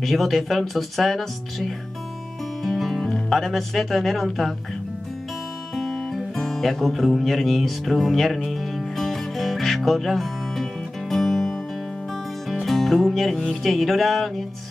Život je film, co scéna střih. A jdeme světem jenom tak, jako průměrní z průměrných. Škoda. Průměrní chtějí do dálnic,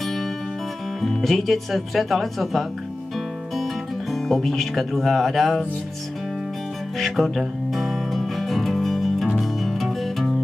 řídit se vpřed, ale co pak? Objížďka druhá a dálnic. Škoda.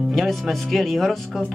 Měli jsme skvělý horoskop,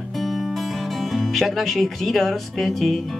však našich křídel rozpětí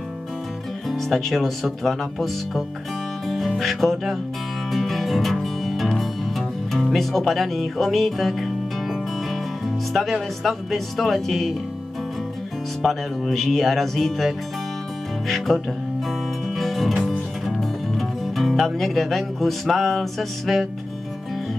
stačilo sotva na poskok. Škoda. My z opadaných omítek stavěli stavby století z panelů lží a razítek. Škoda. Tam někde venku smál se svět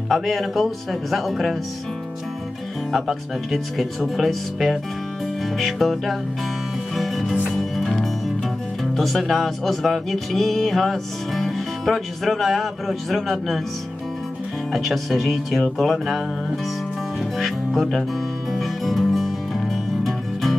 a my jen kousek za okres a pak jsme vždycky cukli zpět. Škoda. To se v nás ozval vnitřní hlas. Proč zrovna já, proč zrovna dnes? A čas se řítil kolem nás. Škoda.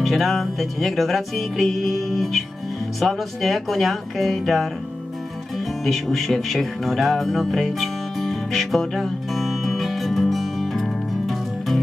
Že nám teď někdo vrací klíč, slavnostně jako nějaký dar, když už je všechno dávno pryč. Škoda.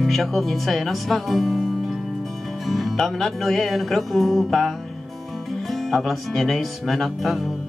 Šachovnice je na svahu, tam na dno je jen kroků pár a vlastně nejsme na tahu.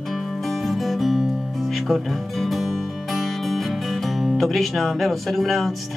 Škoda. To když nám bylo sedmnáct,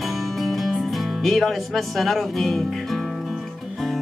dívali jsme se na rovník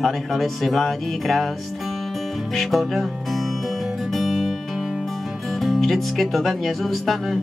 a nechali si vládí krást. Škoda. Vždycky to ve mně zůstane,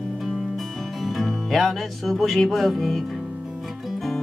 já nesu boží bojovník,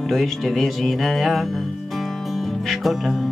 kdo ještě věří, ne já ne. Škoda.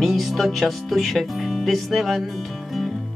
Místo častušek Disneyland,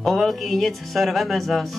o velký nic se rveme zas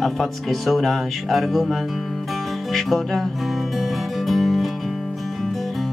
a facky jsou náš argument. Škoda.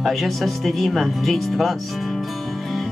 A že se stydíme říct vlast,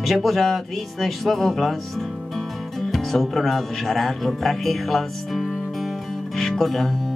že pořád víc než slovo vlast jsou pro nás žrádlo prachy chlast. Škoda.